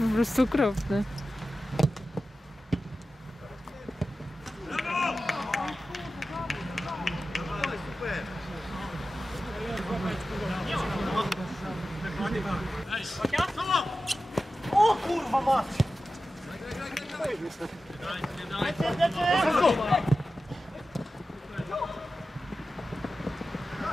po prostu okropny. O kurwa mać!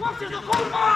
Łapcie to kurwa!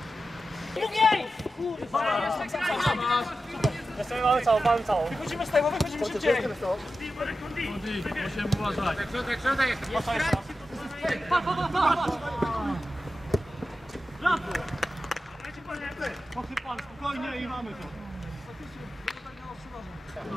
Drugiej! Kurwa! Jeszcze mamy całą, mamy całą. Wychodzimy z tego, wychodzimy szybciej! Brawo! Spokojnie i mamy to.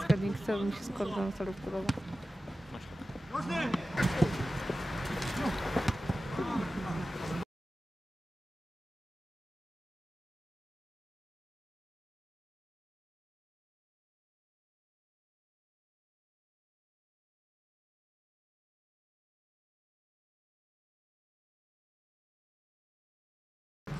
Zgadnij, kto mi się z koordynatorów podoba.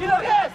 Ile jest?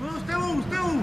No z tyłu, z tyłu!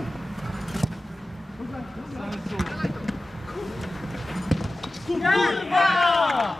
Kurwa!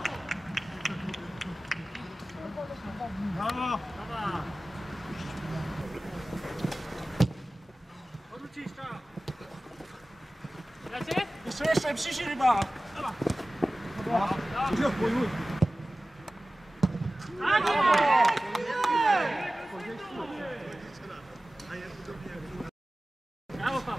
Brawo! Lecie? Jeszcze, jeszcze, przysi ryba! Tak jest! Brawo,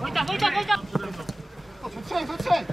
Wojta, Wojta, Wojta! Trzej, to trzej!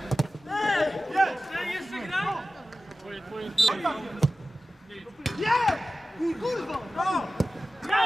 Jeszcze, gra? Nie! Kurwa! No!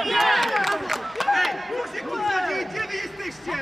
Jest! Ej, muszę kurwa, gdzie, wy jesteście?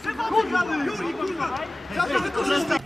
Spokojnie. Kurwa, Juri, kurwa! Ja to wykorzystam!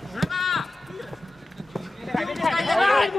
Daj,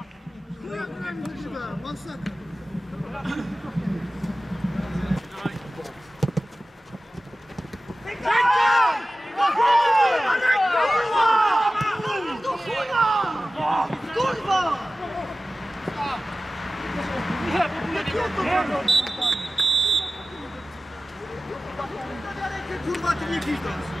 Kurwa, ty nie pizdasz!